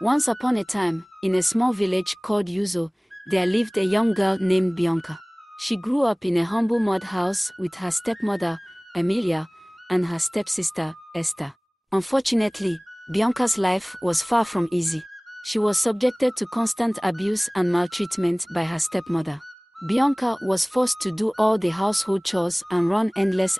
Once upon a time, in a small village called Yuzo, there lived a young girl named Bianca. She grew up in a humble mud house with her stepmother, Emilia, and her stepsister, Esther. Unfortunately, Bianca's life was far from easy. She was subjected to constant abuse and maltreatment by her stepmother. Bianca was forced to do all the household chores and run endless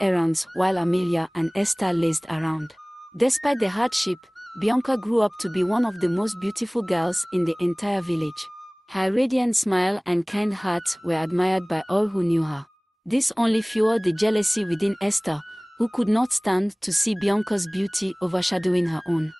errands while Amelia and Esther lazed around. Despite the hardship, Bianca grew up to be one of the most beautiful girls in the entire village. Her radiant smile and kind heart were admired by all who knew her. This only fueled the jealousy within Esther, who could not stand to see Bianca's beauty overshadowing her own.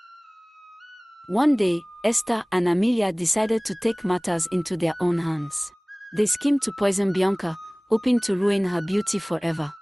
One day, Esther and Amelia decided to take matters into their own hands. They schemed to poison Bianca, hoping to ruin her beauty forever.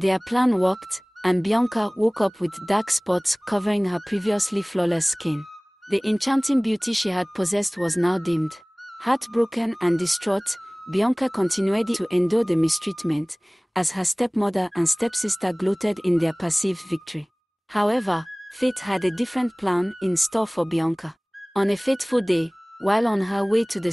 Their plan worked, and Bianca woke up with dark spots covering her previously flawless skin. The enchanting beauty she had possessed was now dimmed. Heartbroken and distraught, Bianca continued to endure the mistreatment, as her stepmother and stepsister gloated in their perceived victory. However, fate had a different plan in store for Bianca. On a fateful day, while on her way to the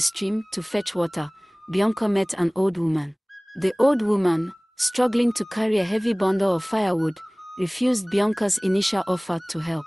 stream to fetch water, Bianca met an old woman. The old woman, struggling to carry a heavy bundle of firewood, refused Bianca's initial offer to help.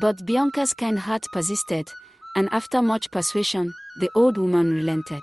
But Bianca's kind heart persisted, and after much persuasion, the old woman relented.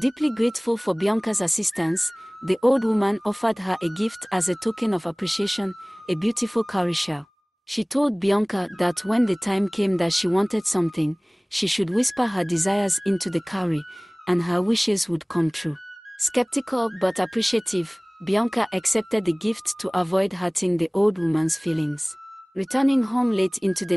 Deeply grateful for Bianca's assistance, the old woman offered her a gift as a token of appreciation a beautiful cowrie shell. She told Bianca that when the time came that she wanted something, she should whisper her desires into the cowrie, and her wishes would come true. Skeptical but appreciative, Bianca accepted the gift to avoid hurting the old woman's feelings. Returning home late into the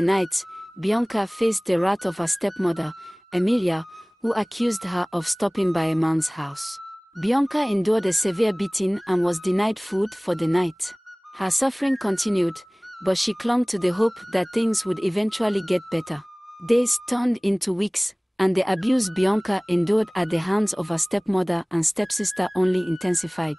night, Bianca faced the wrath of her stepmother, Emilia, who accused her of stopping by a man's house. Bianca endured a severe beating and was denied food for the night. Her suffering continued, but she clung to the hope that things would eventually get better. Days turned into weeks, and the abuse Bianca endured at the hands of her stepmother and stepsister only intensified.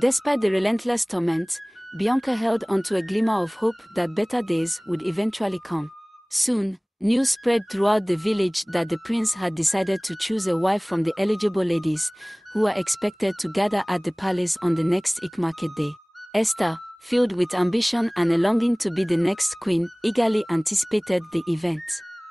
Despite the relentless torment, Bianca held onto a glimmer of hope that better days would eventually come. Soon, news spread throughout the village that the prince had decided to choose a wife from the eligible ladies, who were expected to gather at the palace on the next Eke market day. Esther, filled with ambition and a longing to be the next queen, eagerly anticipated the event.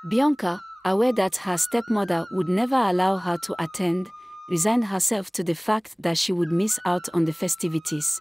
Bianca, aware that her stepmother would never allow her to attend, resigned herself to the fact that she would miss out on the festivities.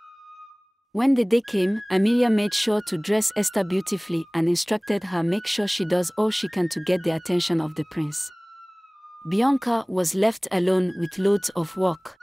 When the day came, Amelia made sure to dress Esther beautifully and instructed her make sure she does all she can to get the attention of the prince. Bianca was left alone with loads of work.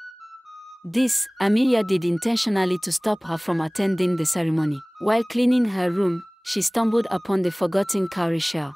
This, Amelia did intentionally to stop her from attending the ceremony. While cleaning her room, she stumbled upon the forgotten cowrie shell.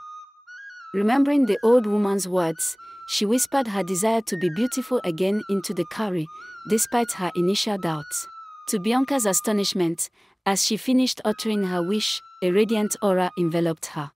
Remembering the old woman's words, she whispered her desire to be beautiful again into the cowrie, despite her initial doubts. To Bianca's astonishment, as she finished uttering her wish, a radiant aura enveloped her.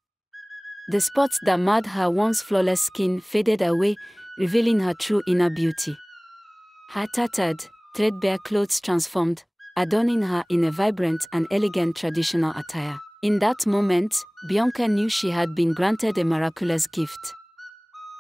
The spots that marred her once flawless skin faded away, revealing her true inner beauty. Her tattered, threadbare clothes transformed, adorning her in a vibrant and elegant traditional attire. In that moment, Bianca knew she had been granted a miraculous gift.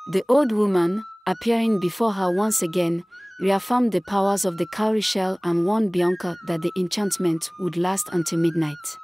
The old woman, appearing before her once again, reaffirmed the powers of the cowrie shell and warned Bianca that the enchantment would last until midnight.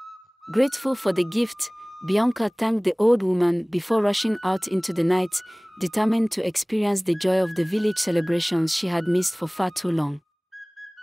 Grateful for the gift, Bianca thanked the old woman before rushing out into the night, determined to experience the joy of the village celebrations she had missed for far too long.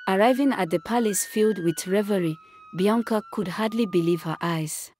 Arriving at the palace filled with revelry, Bianca could hardly believe her eyes.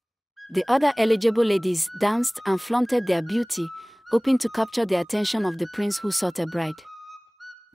The other eligible ladies danced and flaunted their beauty, hoping to capture the attention of the prince who sought a bride.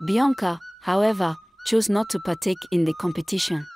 Bianca, however, chose not to partake in the competition.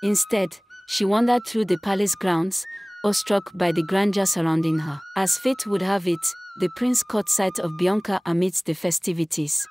Instead, she wandered through the palace grounds, awestruck by the grandeur surrounding her. As fate would have it, the prince caught sight of Bianca amidst the festivities.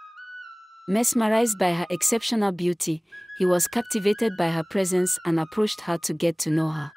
Mesmerized by her exceptional beauty, he was captivated by her presence and approached her to get to know her.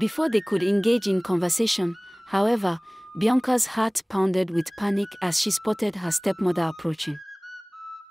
Before they could engage in conversation, however, Bianca's heart pounded with panic as she spotted her stepmother approaching.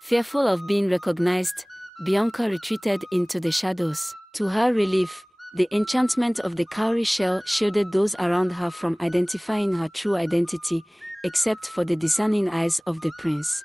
Fearful of being recognized, Bianca retreated into the shadows. To her relief, The enchantment of the cowrie shell shielded those around her from identifying her true identity, except for the discerning eyes of the prince.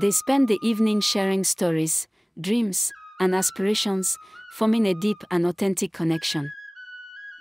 They spent the evening sharing stories, dreams, and aspirations, forming a deep and authentic connection.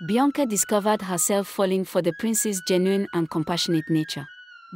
Bianca discovered herself falling for the prince's genuine and compassionate nature.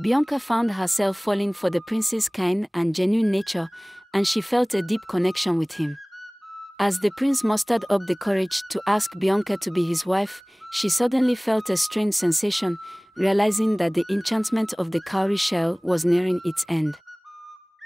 Bianca found herself falling for the prince's kind and genuine nature, and she felt a deep connection with him. As the prince mustered up the courage to ask Bianca to be his wife, she suddenly felt a strange sensation, realizing that the enchantment of the cowrie shell was nearing its end.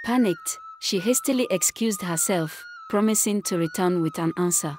Panicked, she hastily excused herself, promising to return with an answer.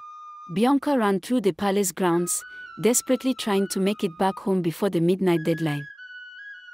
Bianca ran through the palace grounds, desperately trying to make it back home before the midnight deadline.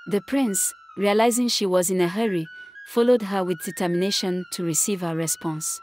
The prince, realizing she was in a hurry, followed her with determination to receive her response.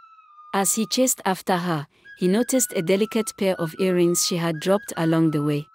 As he chased after her, he noticed a delicate pair of earrings she had dropped along the way.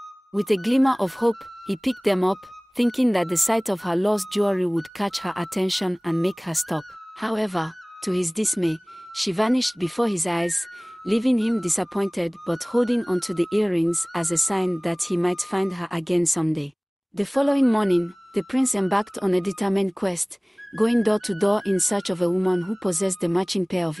With a glimmer of hope, he picked them up, thinking that the sight of her lost jewelry would catch her attention and make her stop. However, to his dismay, she vanished before his eyes, leaving him disappointed but holding onto the earrings as a sign that he might find her again someday. The following morning, the prince embarked on a determined quest, going door to door in search of a woman who possessed the matching pair of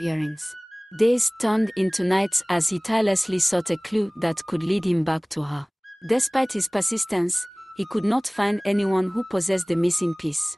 earrings. Days turned into nights as he tirelessly sought a clue that could lead him back to her. Despite his persistence, he could not find anyone who possessed the missing piece.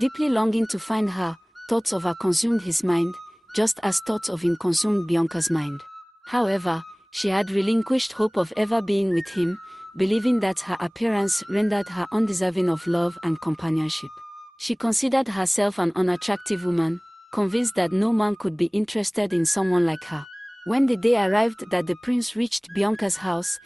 Deeply longing to find her, thoughts of her consumed his mind, just as thoughts of him consumed Bianca's mind. However, she had relinquished hope of ever being with him, believing that her appearance rendered her undeserving of love and companionship. She considered herself an unattractive woman, convinced that no man could be interested in someone like her. When the day arrived that the prince reached Bianca's house,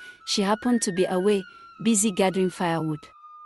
she happened to be away, busy gathering firewood.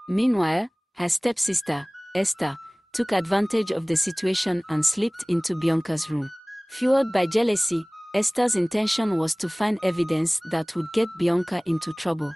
Meanwhile, her stepsister, Esther, took advantage of the situation and slipped into Bianca's room. Fueled by jealousy, Esther's intention was to find evidence that would get Bianca into trouble.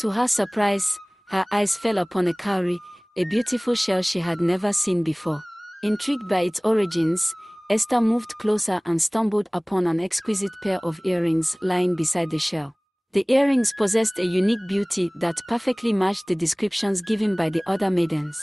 To her surprise, her eyes fell upon a cowrie, a beautiful shell she had never seen before. Intrigued by its origins, Esther moved closer and stumbled upon an exquisite pair of earrings lying beside the shell. The earrings possessed a unique beauty that perfectly matched the descriptions given by the other maidens.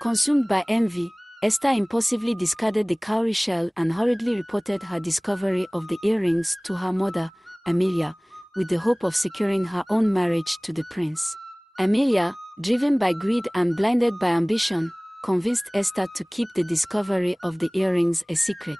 Consumed by envy, Esther impulsively discarded the cowrie shell and hurriedly reported her discovery of the earrings to her mother, Amelia, with the hope of securing her own marriage to the prince. Amelia, driven by greed and blinded by ambition, convinced Esther to keep the discovery of the earrings a secret.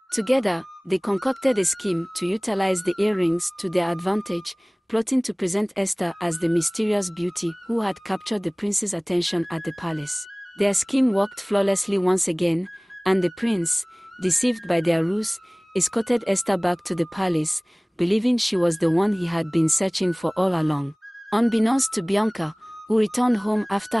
Together, they concocted a scheme to utilize the earrings to their advantage, plotting to present Esther as the mysterious beauty who had captured the prince's attention at the palace. Their scheme worked flawlessly once again, and the prince, deceived by their ruse, escorted Esther back to the palace, believing she was the one he had been searching for all along. Unbeknownst to Bianca, who returned home after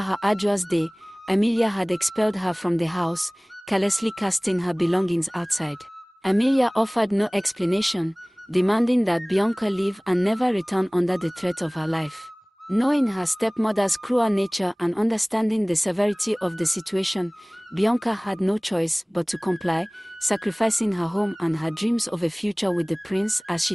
her arduous day, Amelia had expelled her from the house, carelessly casting her belongings outside. Amelia offered no explanation, demanding that Bianca leave and never return under the threat of her life. Knowing her stepmother's cruel nature and understanding the severity of the situation, Bianca had no choice but to comply, sacrificing her home and her dreams of a future with the prince as she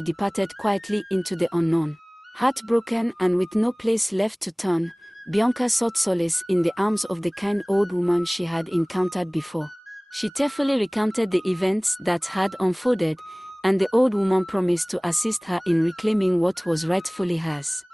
departed quietly into the unknown. Heartbroken and with no place left to turn, Bianca sought solace in the arms of the kind old woman she had encountered before. She tearfully recounted the events that had unfolded, and the old woman promised to assist her in reclaiming what was rightfully hers.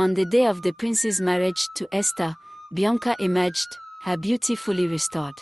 On the day of the prince's marriage to Esther, Bianca emerged, her beauty fully restored.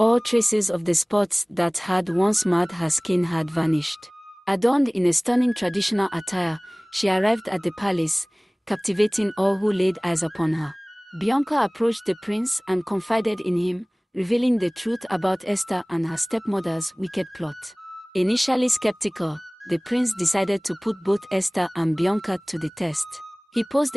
All traces of the spots that had once marred her skin had vanished. Adorned in a stunning traditional attire, she arrived at the palace, captivating all who laid eyes upon her. Bianca approached the prince and confided in him, revealing the truth about Esther and her stepmother's wicked plot. Initially skeptical, the prince decided to put both Esther and Bianca to the test. He posed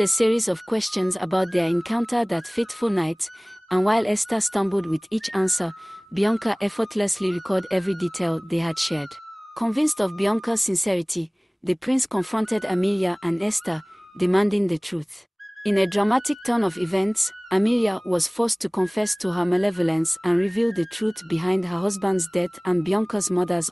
a series of questions about their encounter that fateful night, and while Esther stumbled with each answer, Bianca effortlessly recalled every detail they had shared. Convinced of Bianca's sincerity, the prince confronted Amelia and Esther, demanding the truth. In a dramatic turn of events, Amelia was forced to confess to her malevolence and reveal the truth behind her husband's death and Bianca's mother's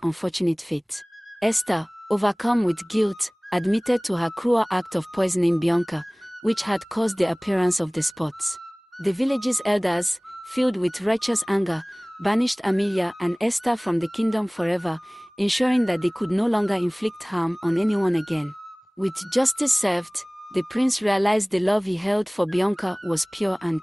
unfortunate fate. Esther, overcome with guilt, admitted to her cruel act of poisoning Bianca, which had caused the appearance of the spots. The village's elders, filled with righteous anger, banished Amelia and Esther from the kingdom forever, ensuring that they could no longer inflict harm on anyone again. With justice served, the prince realized the love he held for Bianca was pure and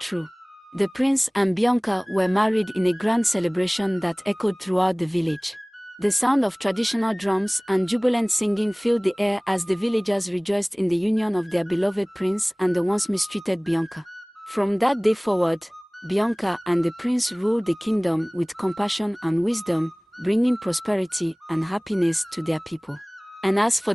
true. The prince and Bianca were married in a grand celebration that echoed throughout the village. The sound of traditional drums and jubilant singing filled the air as the villagers rejoiced in the union of their beloved prince and the once mistreated Bianca. From that day forward, Bianca and the prince ruled the kingdom with compassion and wisdom, bringing prosperity and happiness to their people. And as for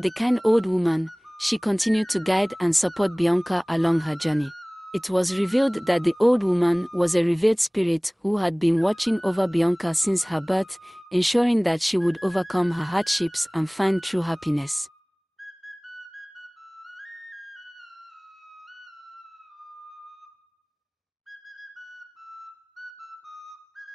the kind old woman, she continued to guide and support Bianca along her journey. It was revealed that the old woman was a revered spirit who had been watching over Bianca since her birth, ensuring that she would overcome her hardships and find true happiness.